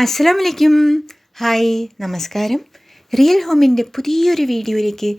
അസ്സാം വലൈക്കും ഹായ് നമസ്കാരം. റിയൽ ഹോമിന്റെ പുതിയൊരു വീഡിയോയിലേക്ക്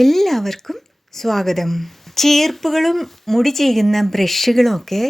എല്ലാവർക്കും സ്വാഗതം. ചേർപ്പുകളും മുടി ചെയ്യുന്ന ബ്രഷുകളും ഒക്കെ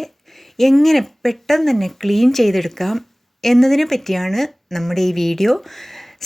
എങ്ങനെ പെട്ടെന്ന് തന്നെ ക്ലീൻ ചെയ്തെടുക്കാം എന്നതിനെ പറ്റിയാണ് നമ്മുടെ ഈ വീഡിയോ.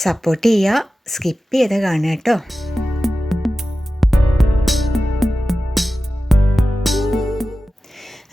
സപ്പോർട്ട് ചെയ്യുക സ്കിപ്പ് ചെയ്ത് കാണുക കേട്ടോ.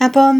അപ്പം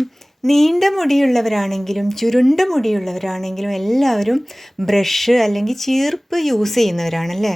നീണ്ട മുടിയുള്ളവരാണെങ്കിലും ചുരുണ്ട മുടിയുള്ളവരാണെങ്കിലും എല്ലാവരും ബ്രഷ് അല്ലെങ്കിൽ ചീർപ്പ് യൂസ് ചെയ്യുന്നവരാണല്ലേ?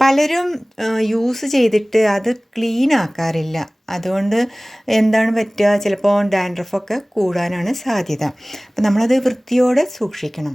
പലരും യൂസ് ചെയ്തിട്ട് അത് ക്ലീൻ ആക്കാറില്ല. അതുകൊണ്ട് എന്താണ് പറ്റുക? ചിലപ്പോൾ ഡാൻഡ്രഫൊക്കെ കൂടാനാണ് സാധ്യത. അപ്പം നമ്മളത് വൃത്തിയോടെ സൂക്ഷിക്കണം.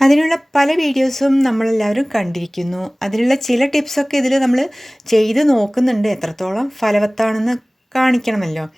അതിനുള്ള പല വീഡിയോസും നമ്മളെല്ലാവരും കണ്ടിരിക്കുന്നു. അതിനുള്ള ചില ടിപ്സൊക്കെ ഇതിൽ നമ്മൾ ചെയ്ത് നോക്കുന്നുണ്ട്. എത്രത്തോളം ഫലവത്താണെന്ന് കാണിക്കണമല്ലോ.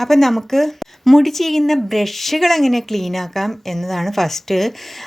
അപ്പം നമുക്ക് മുടി ചെയ്യുന്ന ബ്രഷുകൾ എങ്ങനെ ക്ലീൻ ആക്കാം എന്നതാണ് ഫസ്റ്റ്.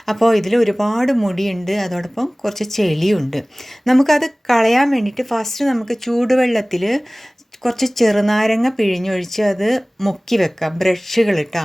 അപ്പോൾ ഇതിൽ ഒരുപാട് മുടിയുണ്ട് അതോടൊപ്പം കുറച്ച് ചെളിയുണ്ട്. നമുക്കത് കളയാൻ വേണ്ടിയിട്ട് ഫസ്റ്റ് നമുക്ക് ചൂടുവെള്ളത്തിൽ കുറച്ച് ചെറുനാരങ്ങ പിഴിഞ്ഞൊഴിച്ച് അത് മുക്കി വെക്കാം ബ്രഷുകൾ ഇട്ടാ.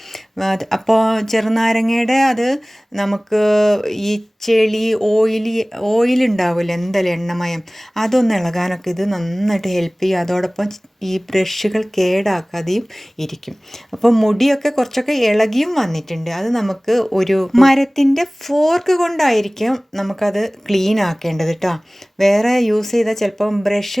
അപ്പോൾ ചെറുനാരങ്ങയുടെ അത് നമുക്ക് ഈ ചെളി ഓയിലി ഓയിൽ ഉണ്ടാവില്ല എന്തായാലും എണ്ണമയം? അതൊന്ന് ഇളകാനൊക്കെ ഇത് നന്നായിട്ട് ഹെൽപ്പ് ചെയ്യും. അതോടൊപ്പം ഈ ബ്രഷുകൾ കേടാക്കാതെയും ഇരിക്കും. അപ്പോൾ മുടിയൊക്കെ കുറച്ചൊക്കെ ഇളകിയും വന്നിട്ടുണ്ട്. അത് നമുക്ക് ഒരു മരത്തിന്റെ ഫോർക്ക് കൊണ്ടായിരിക്കും നമുക്കത് ക്ലീൻ ആക്കേണ്ടത് കേട്ടോ വേറെ യൂസ് ചെയ്താൽ ചിലപ്പം ബ്രഷ്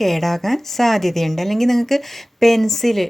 കേടാകാൻ സാധ്യതയുണ്ട്. അല്ലെങ്കിൽ നിങ്ങൾക്ക് പെൻസിൽ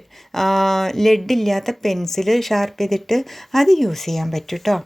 ലെഡില്ലാത്ത പെൻസിൽ ഷാർപ്പ് ചെയ്തിട്ട് അത് യൂസ് ചെയ്യാൻ പറ്റും കേട്ടോ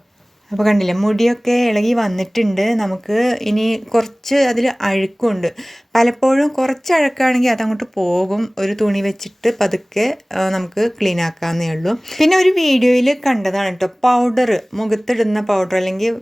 അപ്പോൾ കണ്ടില്ലേ മുടിയൊക്കെ ഇളകി വന്നിട്ടുണ്ട്. നമുക്ക് ഇനി കുറച്ച് അതിൽ അഴുക്കുണ്ട്. പലപ്പോഴും കുറച്ച് അഴുക്കാണെങ്കിൽ അതങ്ങോട്ട് പോകും. ഒരു തുണി വെച്ചിട്ട് പതുക്കെ നമുക്ക് ക്ലീൻ ആക്കാവുന്നേ ഉള്ളൂ. പിന്നെ ഒരു വീഡിയോയിൽ കണ്ടതാണ് കേട്ടോ. പൗഡർ മുഖത്തിടുന്ന പൗഡർ അല്ലെങ്കിൽ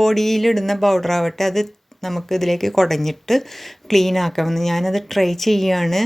ബോഡിയിലിടുന്ന പൗഡർ ആവട്ടെ അത് നമുക്ക് ഇതിലേക്ക് കുടഞ്ഞിട്ട് ക്ലീൻ ആക്കാമെന്ന് ഞാനത് ട്രൈ ചെയ്യുകയാണ്.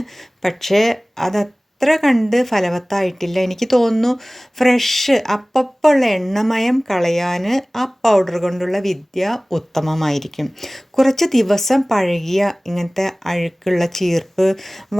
പക്ഷേ അത് അത്ര കണ്ട് ഫലവത്തായിട്ടില്ല. എനിക്ക് തോന്നുന്നു ഫ്രഷ് അപ്പപ്പുള്ള എണ്ണമയം കളയാൻ ആ പൗഡർ കൊണ്ടുള്ള വിദ്യ ഉത്തമമായിരിക്കും. കുറച്ച് ദിവസം പഴകിയ ഇങ്ങനത്തെ അഴുക്കുള്ള ചീർപ്പ്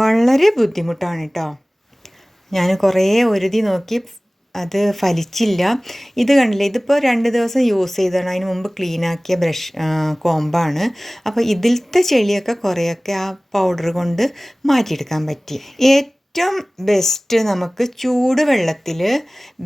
വളരെ ബുദ്ധിമുട്ടാണ് കേട്ടോ ഞാൻ കുറേ ഒരുതി നോക്കി അത് ഫലിച്ചില്ല. ഇത് കണ്ടില്ല? ഇതിപ്പോൾ രണ്ട് ദിവസം യൂസ് ചെയ്താണ് അതിന് മുമ്പ് ക്ലീനാക്കിയ ബ്രഷ് കോമ്പാണ്. അപ്പോൾ ഇതിലത്തെ ചെളിയൊക്കെ കുറേയൊക്കെ ആ പൗഡർ കൊണ്ട് മാറ്റിയെടുക്കാൻ പറ്റി. ഏറ്റവും ബെസ്റ്റ് നമുക്ക് ചൂടുവെള്ളത്തിൽ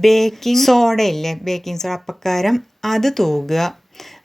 ബേക്കിംഗ് സോഡയില്ലേ ബേക്കിംഗ് സോഡ അപ്പക്കാരം അത് തൂകുക.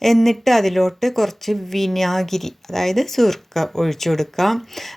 എന്നിട്ട് അതിലോട്ട് കുറച്ച് വിനാഗിരി അതായത് സുർക്ക ഒഴിച്ചു കൊടുക്കുക.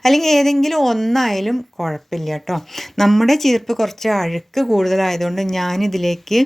അല്ലെങ്കിൽ ഏതെങ്കിലും ഒന്നായാലും കുഴപ്പമില്ല കേട്ടോ. നമ്മുടെ ചീർപ്പ് കുറച്ച് അഴുക്ക് കൂടുതലായതുകൊണ്ട് ഞാനിതിലേക്ക്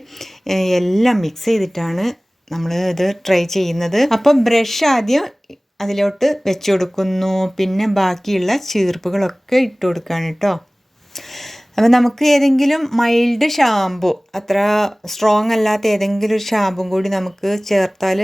എല്ലാം മിക്സ് ചെയ്തിട്ടാണ് നമ്മൾ ഇത് ട്രൈ ചെയ്യുന്നത്. അപ്പം ബ്രഷ് ആദ്യം അതിലോട്ട് വെച്ച് കൊടുക്കുന്നു. പിന്നെ ബാക്കിയുള്ള ചീർപ്പുകളൊക്കെ ഇട്ട് കൊടുക്കുകയാണ് കേട്ടോ. അപ്പോൾ നമുക്ക് ഏതെങ്കിലും മൈൽഡ് ഷാമ്പു അത്ര സ്ട്രോങ് അല്ലാത്ത ഏതെങ്കിലും ഒരു ഷാമ്പും കൂടി നമുക്ക് ചേർത്താൽ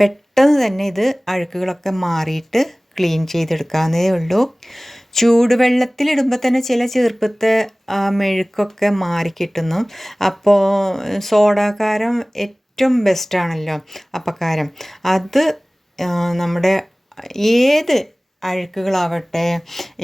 പെട്ടെന്ന് തന്നെ ഇത് അഴുക്കുകളൊക്കെ മാറിയിട്ട് ക്ലീൻ ചെയ്തെടുക്കാവുന്നതേ ഉള്ളൂ. ചൂടുവെള്ളത്തിലിടുമ്പോൾ തന്നെ ചില ചെറുപ്പത്തെ മെഴുക്കൊക്കെ മാറിക്കിട്ടുന്നു അപ്പോൾ സോഡാകാരം ഏറ്റവും ബെസ്റ്റാണല്ലോ അപ്പക്കാരം. അത് നമ്മുടെ ഏത് അഴുക്കുകളാവട്ടെ.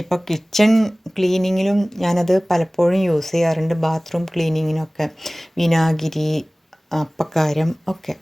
ഇപ്പോൾ കിച്ചൺ ക്ലീനിങ്ങിലും ഞാനത് പലപ്പോഴും യൂസ് ചെയ്യാറുണ്ട്. ബാത്റൂം ക്ലീനിങ്ങിനൊക്കെ വിനാഗിരി അപ്പക്കാരം ഒക്കെ.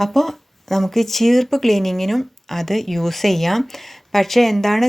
അപ്പോൾ നമുക്ക് ചീർപ്പ് ക്ലീനിങ്ങിനും അത് യൂസ് ചെയ്യാം. പക്ഷേ എന്താണ്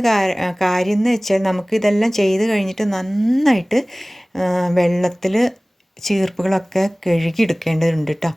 കാര്യം എന്ന് വെച്ചാൽ നമുക്ക് ഇതെല്ലാം ചെയ്ത് കഴിഞ്ഞിട്ട് നന്നായിട്ട് വെള്ളത്തിൽ ചീർപ്പുകളൊക്കെ കഴുകിയെടുക്കേണ്ടതുണ്ട് കേട്ടോ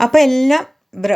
അപ്പോൾ എല്ലാം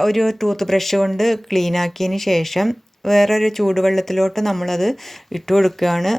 ഒരു ടൂത്ത് ബ്രഷ് കൊണ്ട് ക്ലീൻ ആക്കിയതിന് ശേഷം വേറൊരു ചൂടുവെള്ളത്തിലോട്ട് നമ്മളത് ഇട്ട് കൊടുക്കുകയാണ്.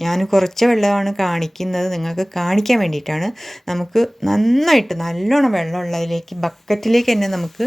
ഞാൻ കുറച്ച് വെള്ളമാണ് കാണിക്കുന്നത്. നിങ്ങൾക്ക് കാണിക്കാൻ വേണ്ടിയിട്ടാണ്. നമുക്ക് നന്നായിട്ട് നല്ലോണം വെള്ളമുള്ളതിലേക്ക് ബക്കറ്റിലേക്ക് തന്നെ നമുക്ക്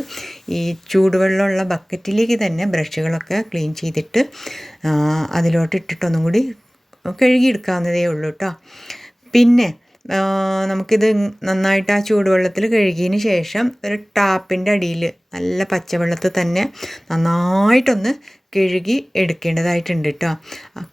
ഈ ചൂടുവെള്ളമുള്ള ബക്കറ്റിലേക്ക് തന്നെ ബ്രഷുകളൊക്കെ ക്ലീൻ ചെയ്തിട്ട് അതിലോട്ട് ഇട്ടിട്ടൊന്നും കൂടി കഴുകിയെടുക്കാവുന്നതേ ഉള്ളൂ കേട്ടോ. പിന്നെ നമുക്കിത് നന്നായിട്ട് ആ ചൂടുവെള്ളത്തിൽ കഴുകിയതിന് ശേഷം ഒരു ടാപ്പിന്റെ അടിയിൽ നല്ല പച്ചവെള്ളത്തിൽ തന്നെ നന്നായിട്ടൊന്ന് കഴുകി എടുക്കേണ്ടതായിട്ടുണ്ട് കേട്ടോ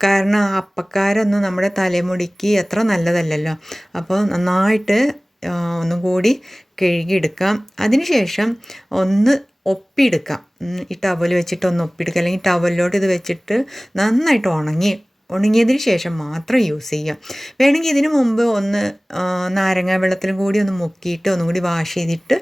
കാരണം അപ്പക്കാരൊന്നും നമ്മുടെ തലമുടിക്ക് അത്ര നല്ലതല്ലല്ലോ. അപ്പോൾ നന്നായിട്ട് ഒന്നും കൂടി കഴുകിയെടുക്കാം. അതിനുശേഷം ഒന്ന് ഒപ്പിയെടുക്കാം. ഈ ടവൽ വെച്ചിട്ട് ഒന്ന് ഒപ്പിയെടുക്കുക അല്ലെങ്കിൽ ടവലിലോട്ട് ഇത് വെച്ചിട്ട് നന്നായിട്ട് ഉണങ്ങി ഉണങ്ങിയതിന് ശേഷം മാത്രം യൂസ് ചെയ്യാം. വേണമെങ്കിൽ ഇതിന് മുമ്പ് ഒന്ന് നാരങ്ങ വെള്ളത്തിലും കൂടി ഒന്ന് മുക്കിയിട്ട് ഒന്നും കൂടി വാഷ് ചെയ്തിട്ട്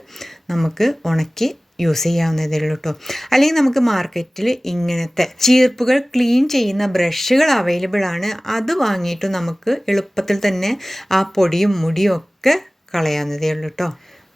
നമുക്ക് ഉണക്കി യൂസ് ചെയ്യാവുന്നതേ ഉള്ളൂ കേട്ടോ അല്ലെങ്കിൽ നമുക്ക് മാർക്കറ്റിൽ ഇങ്ങനത്തെ ചീർപ്പുകൾ ക്ലീൻ ചെയ്യുന്ന ബ്രഷുകൾ അവൈലബിൾ ആണ്. അത് വാങ്ങിയിട്ട് നമുക്ക് എളുപ്പത്തിൽ തന്നെ ആ പൊടിയും മുടിയും ഒക്കെ കളയാവുന്നതേ ഉള്ളൂ കേട്ടോ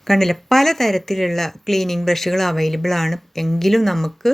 കണ്ടില്ല? പല തരത്തിലുള്ള ക്ലീനിങ് ബ്രഷുകൾ അവൈലബിൾ ആണ്. എങ്കിലും നമുക്ക്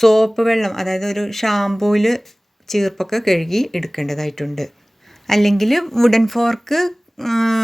സോപ്പ് വെള്ളം അതായത് ഒരു ഷാംപൂയിൽ ചീർപ്പൊക്കെ കഴുകി എടുക്കേണ്ടതായിട്ടുണ്ട്. അല്ലെങ്കിൽ വുഡൻ ഫോർക്ക്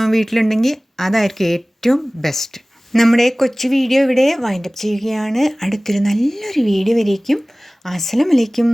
വീട്ടിലുണ്ടെങ്കിൽ അതായിരിക്കും ഏറ്റവും ബെസ്റ്റ് നമ്മുടെ കൊച്ചു വീഡിയോ ഇവിടെ വൈൻഡപ്പ് ചെയ്യുകയാണ്. അടുത്തൊരു നല്ലൊരു വീഡിയോ വരേക്കും. അസ്സലാമലൈക്കും.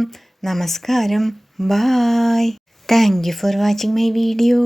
നമസ്കാരം. Bye thank you for watching my video